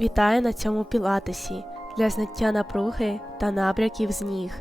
Вітаю на цьому пілатесі для зняття напруги та набряків з ніг.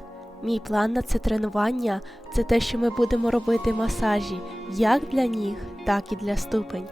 Мій план на це тренування це те, що ми будемо робити масажі як для ніг, так і для ступень.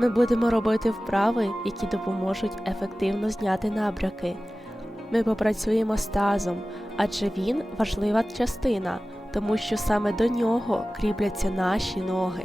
Ми будемо робити вправи, які допоможуть ефективно зняти набряки. Ми попрацюємо з тазом, адже він важлива частина, тому що саме до нього кріпляться наші ноги.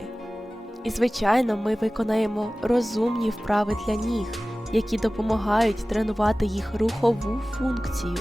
І, звичайно, ми виконаємо розумні вправи для ніг, які допомагають тренувати їх рухову функцію,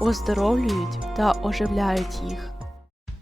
оздоровлюють та оживляють їх.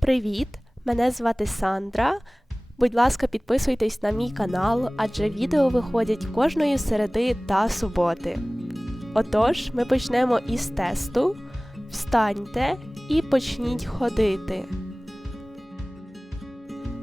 Привіт! Мене звати Сандра. Будь ласка, підписуйтесь на мій канал, адже відео виходять кожної середи та суботи. Отож, ми почнемо із тесту. Встаньте і почніть ходити.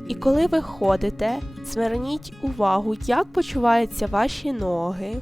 І коли ви ходите, зверніть увагу, як почуваються ваші ноги.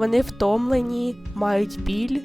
Вони втомлені, мають біль,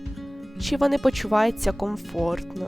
чи вони почуваються комфортно.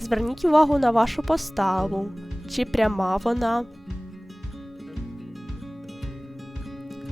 Зверніть увагу на вашу поставу, чи пряма вона.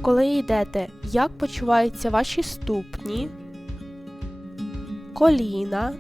Коли йдете, як почуваються ваші ступні, коліна,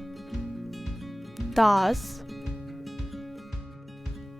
таз.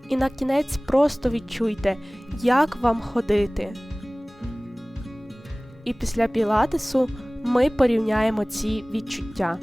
І на кінець просто відчуйте, як вам ходити. І після пілатесу ми порівняємо ці відчуття.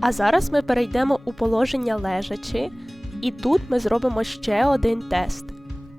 А зараз ми перейдемо у положення лежачи, і тут ми зробимо ще один тест.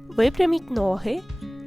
Випряміть ноги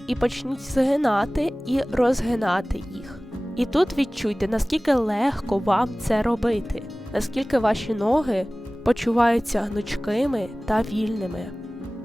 і почніть згинати і розгинати їх. І тут відчуйте, наскільки легко вам це робити, наскільки ваші ноги почуваються гнучкими та вільними.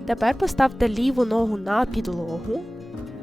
Тепер поставте ліву ногу на підлогу.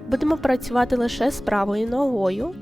Будемо працювати лише з правою ногою.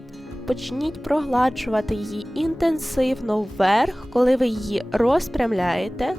Почніть прогладжувати її інтенсивно вверх, коли ви її розпрямляєте.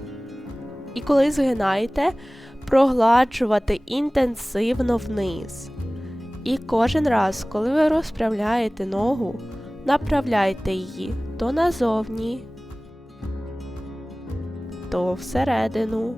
І коли згинаєте, прогладжувати інтенсивно вниз. І кожен раз, коли ви розпрямляєте ногу, направляйте її то назовні, то всередину.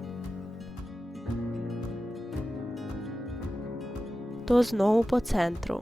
То знову по центру.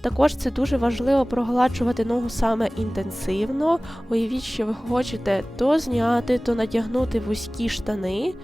Також це дуже важливо прогладжувати ногу саме інтенсивно. Уявіть, що ви хочете то зняти, то надягнути вузькі штани,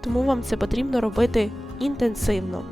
тому вам це потрібно робити інтенсивно.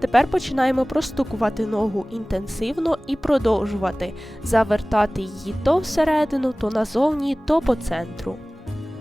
Тепер починаємо простукувати ногу інтенсивно і продовжувати завертати її то всередину, то назовні, то по центру.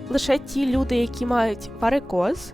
Лише ті люди, які мають варикоз,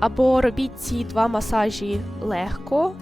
або робіть ці два масажі легко,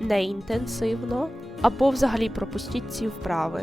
неінтенсивно, або взагалі пропустіть ці вправи.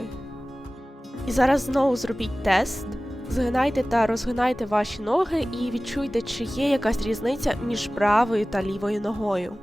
І зараз знову зробіть тест. Згинайте та розгинайте ваші ноги і відчуйте, чи є якась різниця між правою та лівою ногою.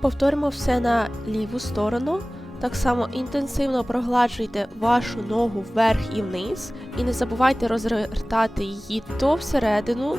Повторимо все на ліву сторону. Так само інтенсивно прогладжуйте вашу ногу вверх і вниз, і не забувайте розвертати її то всередину,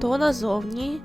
то назовні,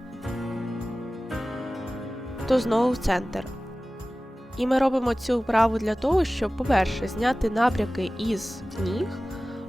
то знову в центр. І ми робимо цю вправу для того, щоб, по-перше, зняти напряки із ніг,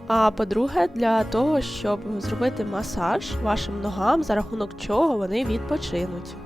а по-друге, для того, щоб зробити масаж вашим ногам, за рахунок чого вони відпочинуть.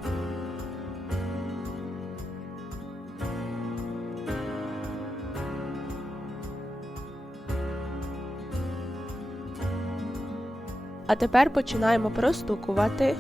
А тепер починаємо простукувати.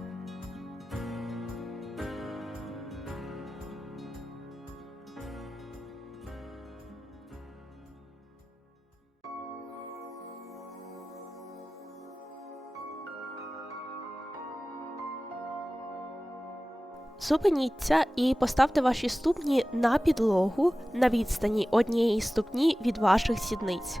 Зупиніться і поставте ваші ступні на підлогу на відстані однієї ступні від ваших сідниць.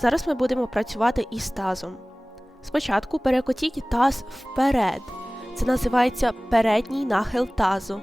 Зараз ми будемо працювати із тазом. Спочатку перекотіть таз вперед. Це називається передній нахил тазу.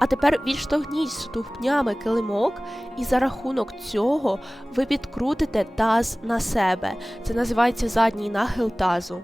А тепер відштовхніть ступнями килимок, і за рахунок цього ви підкрутите таз на себе. Це називається задній нахил тазу.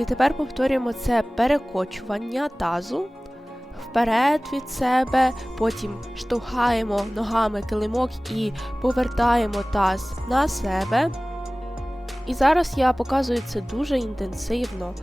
І тепер повторюємо це перекочування тазу вперед від себе, потім штовхаємо ногами килимок і повертаємо таз на себе. І зараз я показую це дуже інтенсивно,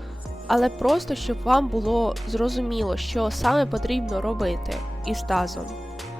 але просто щоб вам було зрозуміло, що саме потрібно робити із тазом.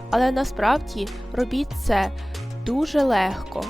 Але насправді робіть це дуже легко,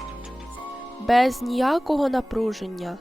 без ніякого напруження.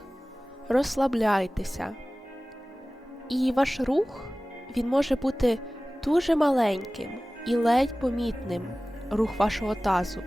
Розслабляйтеся. І ваш рух він може бути дуже маленьким і ледь помітним рух вашого тазу.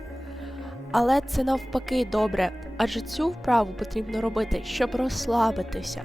Але це навпаки добре, адже цю вправу потрібно робити, щоб розслабитися,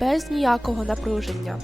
без ніякого напруження.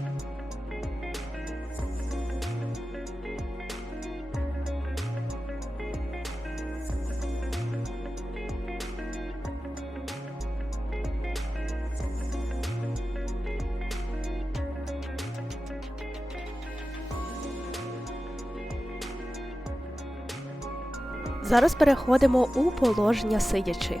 Зараз переходимо у положення сидячи.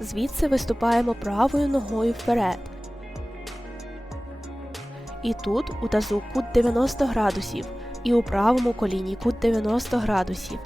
Звідси виступаємо правою ногою вперед. І тут у тазу кут 90 градусів, і у правому коліні кут 90 градусів.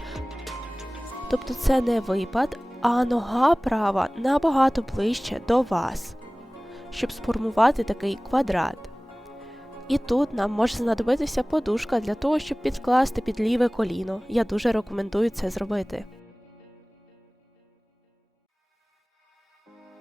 Тобто це не випад, а нога права набагато ближче до вас, щоб сформувати такий квадрат. І тут нам може знадобитися подушка для того, щоб підкласти під ліве коліно. Я дуже рекомендую це зробити.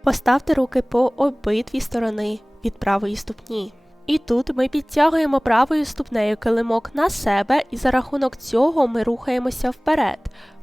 Поставте руки по обидві сторони від правої ступні. І тут ми підтягуємо правою ступнею килимок на себе, і за рахунок цього ми рухаємося вперед.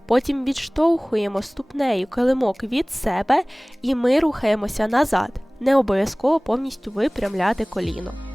Потім відштовхуємо ступнею килимок від себе і ми рухаємося назад. Не обов'язково повністю випрямляти коліно.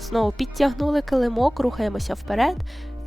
Знову підтягнули килимок, рухаємося вперед,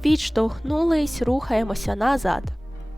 відштовхнулись, рухаємося назад.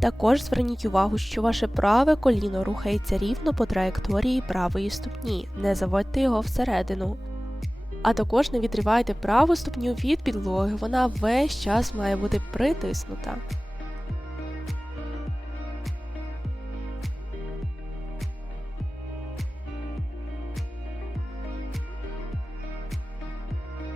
Також зверніть увагу, що ваше праве коліно рухається рівно по траєкторії правої ступні, не заводьте його всередину. А також не відривайте праву ступню від підлоги, вона весь час має бути притиснута.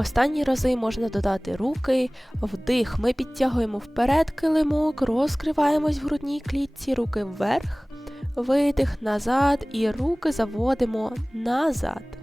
Останні рази можна додати руки, вдих. Ми підтягуємо вперед килимок, розкриваємось в грудній клітці, руки вверх, видих назад і руки заводимо назад.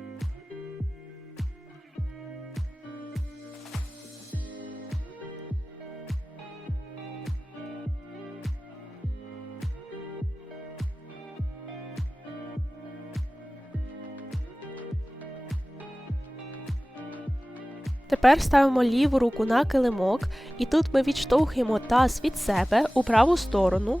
Тепер ставимо ліву руку на килимок, і тут ми відштовхуємо таз від себе у праву сторону.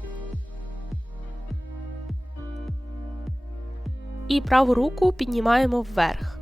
І праву руку піднімаємо вверх.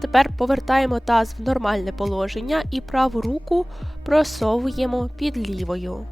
Тепер повертаємо таз в нормальне положення і праву руку просовуємо під лівою.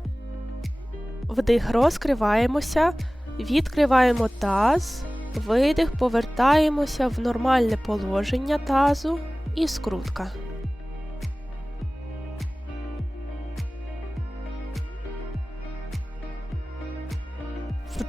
Вдих, розкриваємося, відкриваємо таз, видих, повертаємося в нормальне положення тазу і скрутка.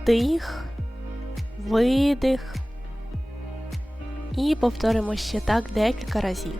Вдих, видих. І повторимо ще так декілька разів.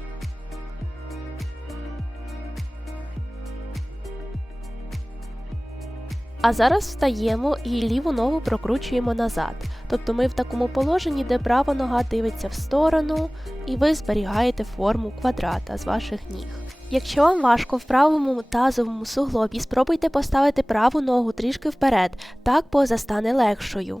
А зараз встаємо і ліву ногу прокручуємо назад. Тобто ми в такому положенні, де права нога дивиться в сторону, і ви зберігаєте форму квадрата з ваших ніг. Якщо вам важко в правому тазовому суглобі, спробуйте поставити праву ногу трішки вперед, так поза стане легшою.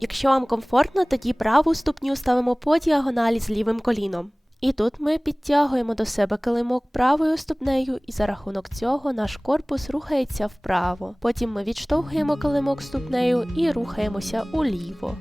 Якщо вам комфортно, тоді праву ступню ставимо по діагоналі з лівим коліном. І тут ми підтягуємо до себе килимок правою ступнею, і за рахунок цього наш корпус рухається вправо. Потім ми відштовхуємо килимок ступнею і рухаємося уліво.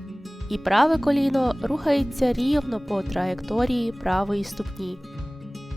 І праве коліно рухається рівно по траєкторії правої ступні.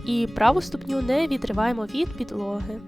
І праву ступню не відриваємо від підлоги.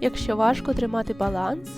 Якщо важко тримати баланс,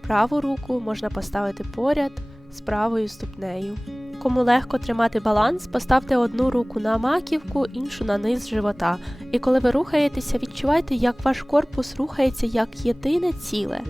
праву руку можна поставити поряд з правою ступнею. Кому легко тримати баланс, поставте одну руку на маківку, іншу на низ живота. І коли ви рухаєтеся, відчувайте, як ваш корпус рухається як єдине ціле.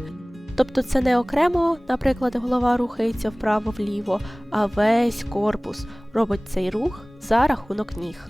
Тобто це не окремо, наприклад, голова рухається вправо-вліво, а весь корпус робить цей рух за рахунок ніг.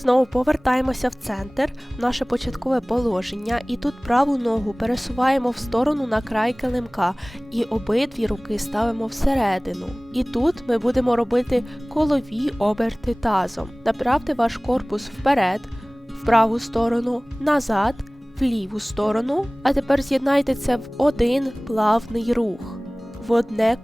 Знову повертаємося в центр, в наше початкове положення, і тут праву ногу пересуваємо в сторону на край килимка і обидві руки ставимо всередину. І тут ми будемо робити колові оберти тазом. Направте ваш корпус вперед, в праву сторону, назад, в ліву сторону. А тепер з'єднайте це в один плавний рух, в одне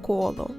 коло.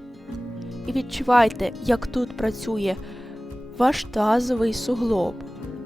І відчувайте, як тут працює ваш тазовий суглоб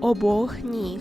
обох ніг.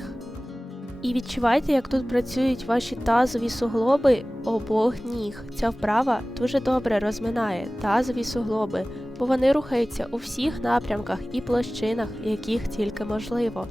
І відчувайте, як тут працюють ваші тазові суглоби обох ніг. Ця вправа дуже добре розминає тазові суглоби, бо вони рухаються у всіх напрямках і площинах, яких тільки можливо.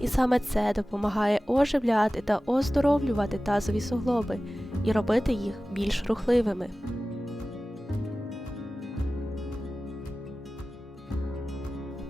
І саме це допомагає оживляти та оздоровлювати тазові суглоби і робити їх більш рухливими.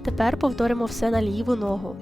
Тепер повторимо все на ліву ногу.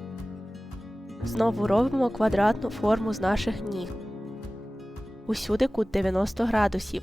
Знову робимо квадратну форму з наших ніг. Усюди кут 90 градусів.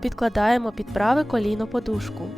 Підкладаємо під праве коліно подушку.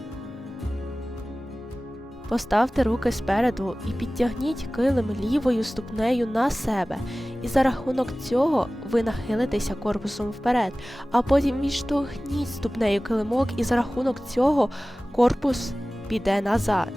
Поставте руки спереду і підтягніть килим лівою ступнею на себе. І за рахунок цього ви нахилитеся корпусом вперед, а потім відштовхніть ступнею килимок, і за рахунок цього корпус піде назад.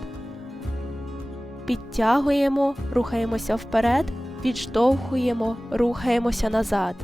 Підтягуємо, рухаємося вперед, відштовхуємо, рухаємося назад.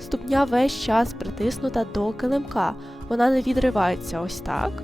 Ступня весь час притиснута до килимка. Вона не відривається ось так.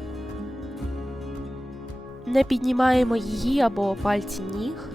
Не піднімаємо її або пальці ніг.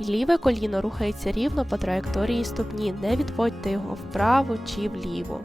Ліве коліно рухається рівно по траєкторії ступні. Не відводьте його вправо чи вліво.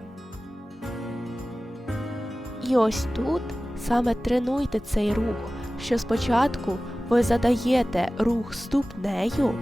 І ось тут саме тренуйте цей рух, що спочатку ви задаєте рух ступнею,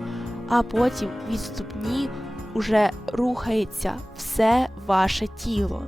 а потім від ступні уже рухається все ваше тіло.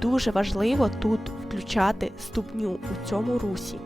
Дуже важливо тут включати ступню у цьому русі.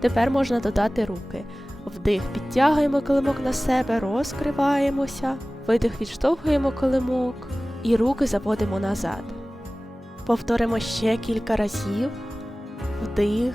Тепер можна додати руки. Вдих, підтягуємо килимок на себе, розкриваємося, видих відштовхуємо килимок і руки заводимо назад. Повторимо ще кілька разів. Вдих,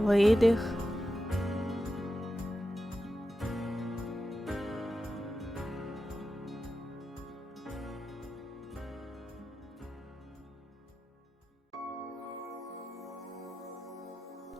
видих.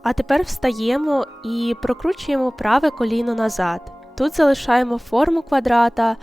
А тепер встаємо і прокручуємо праве коліно назад. Тут залишаємо форму квадрата,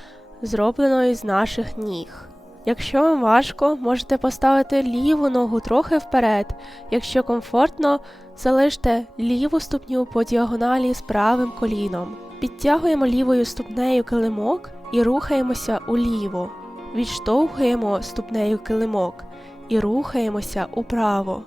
зробленої з наших ніг. Якщо вам важко, можете поставити ліву ногу трохи вперед. Якщо комфортно, залиште ліву ступню по діагоналі з правим коліном. Підтягуємо лівою ступнею килимок і рухаємося уліво. Відштовхуємо ступнею килимок і рухаємося управо.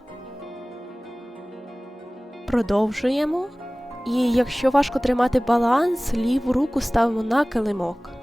Продовжуємо. І якщо важко тримати баланс, ліву руку ставимо на килимок.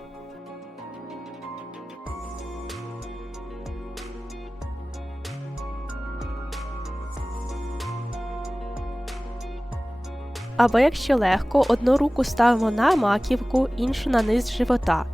Або якщо легко, одну руку ставимо на маківку, іншу на низ живота.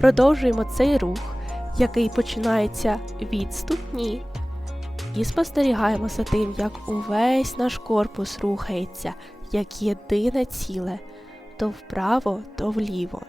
Продовжуємо цей рух, який починається від ступні. І спостерігаємо за тим, як увесь наш корпус рухається як єдине ціле то вправо, то вліво.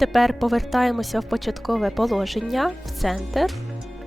Тепер повертаємося в початкове положення в центр,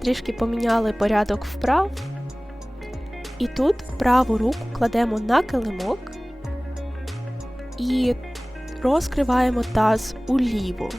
трішки поміняли порядок вправ. І тут праву руку кладемо на килимок і розкриваємо таз уліво.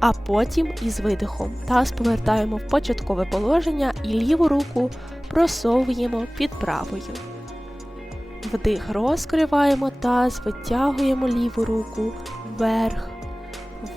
А потім із видихом таз повертаємо в початкове положення і ліву руку просовуємо під правою. Вдих, розкриваємо таз, витягуємо ліву руку вверх,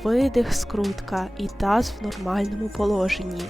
видих, скрутка і таз в нормальному положенні.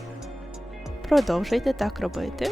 Продовжуйте так робити.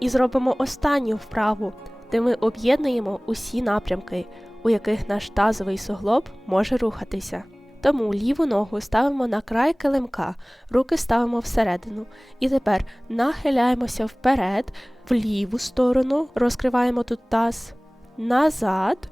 І зробимо останню вправу, де ми об'єднуємо усі напрямки, у яких наш тазовий суглоб може рухатися. Тому ліву ногу ставимо на край килимка, руки ставимо всередину. І тепер нахиляємося вперед, в ліву сторону, розкриваємо тут таз, назад,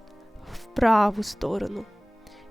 в праву сторону.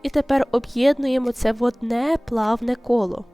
І тепер об'єднуємо це в одне плавне коло.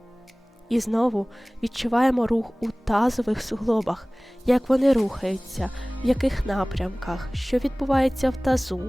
І знову відчуваємо рух у тазових суглобах, як вони рухаються, в яких напрямках, що відбувається в тазу.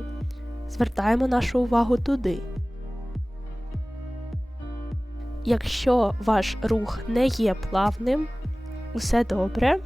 Звертаємо нашу увагу туди. Якщо ваш рух не є плавним, усе добре.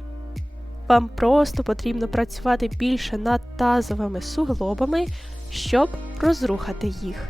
Вам просто потрібно працювати більше над тазовими суглобами, щоб розрухати їх.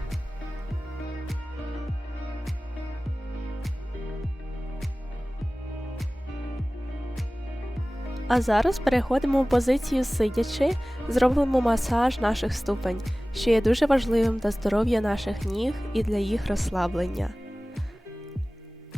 А зараз переходимо в позицію сидячи, зробимо масаж наших ступень, що є дуже важливим для здоров'я наших ніг і для їх розслаблення.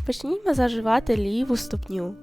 Почніть масажувати ліву ступню.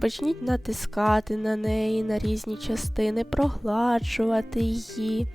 Почніть натискати на неї на різні частини, прогладжувати її.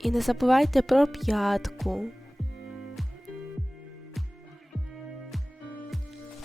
І не забувайте про п'ятку.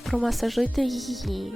Промасажуйте її.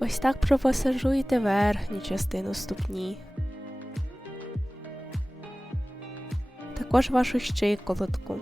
Ось так промасажуйте верхню частину ступні. Також вашу щиколотку.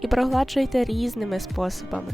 І прогладжуйте різними способами.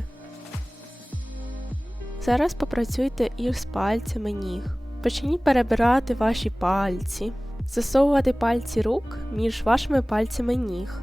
Зараз попрацюйте і з пальцями ніг. Почніть перебирати ваші пальці, засовувати пальці рук між вашими пальцями ніг,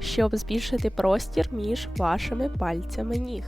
щоб збільшити простір між вашими пальцями ніг.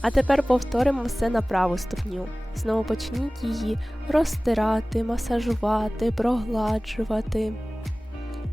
А тепер повторимо все на праву ступню. Знову почніть її розтирати, масажувати, прогладжувати.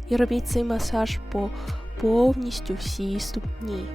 І робіть цей масаж по повністю всій ступні.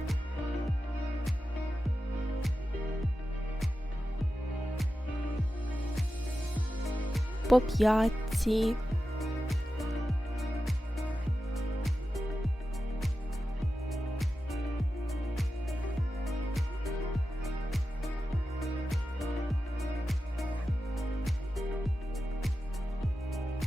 По п'ятці.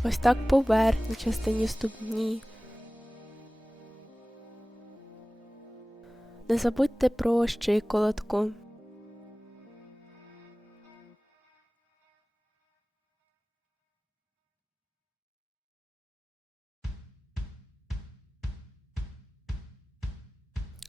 Ось так по верхній частині ступні. Не забудьте про щиколотку.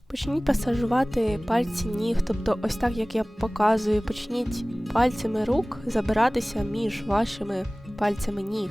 Почніть пасажувати пальці ніг, тобто ось так як я показую, почніть пальцями рук забиратися між вашими пальцями ніг,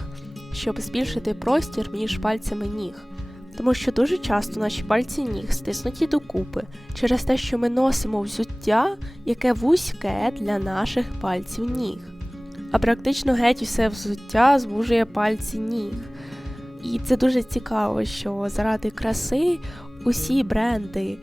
щоб збільшити простір між пальцями ніг. Тому що дуже часто наші пальці ніг стиснуті докупи через те, що ми носимо взуття, яке вузьке для наших пальців ніг. А практично геть усе взуття звужує пальці ніг. І це дуже цікаво, що заради краси усі бренди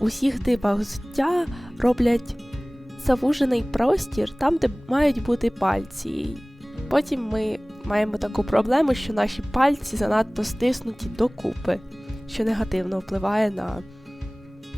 усіх типах взуття роблять завужений простір там, де мають бути пальці. Потім ми маємо таку проблему, що наші пальці занадто стиснуті докупи, що негативно впливає на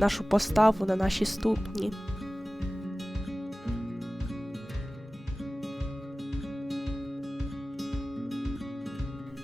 нашу поставу, на наші ступні.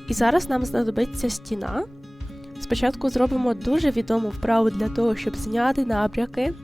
І зараз нам знадобиться стіна. Спочатку зробимо дуже відому вправу для того, щоб зняти набряки.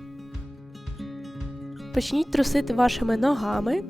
Почніть трусити вашими ногами.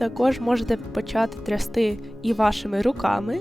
Також можете почати трясти і вашими руками.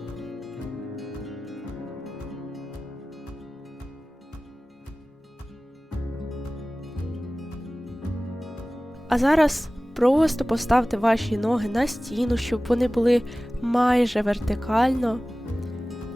А зараз просто поставте ваші ноги на стіну, щоб вони були майже вертикально.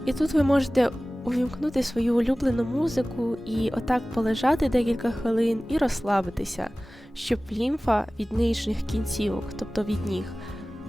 І тут ви можете увімкнути свою улюблену музику і отак полежати декілька хвилин і розслабитися, щоб лімфа від нижніх кінцівок, тобто від ніг,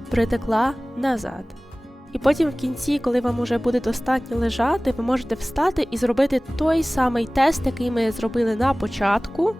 притекла назад. І потім в кінці, коли вам уже буде достатньо лежати, ви можете встати і зробити той самий тест, який ми зробили на початку,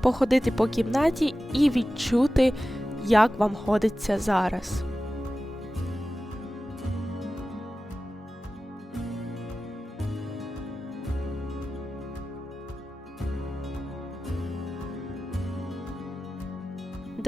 походити по кімнаті і відчути, як вам ходиться зараз.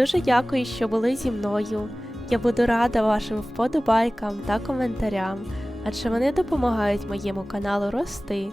Дуже дякую, що були зі мною. Я буду рада вашим вподобайкам та коментарям, адже вони допомагають моєму каналу рости,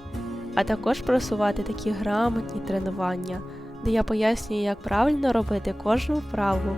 а також просувати такі грамотні тренування, де я пояснюю, як правильно робити кожну вправу,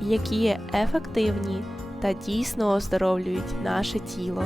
які є ефективні та дійсно оздоровлюють наше тіло.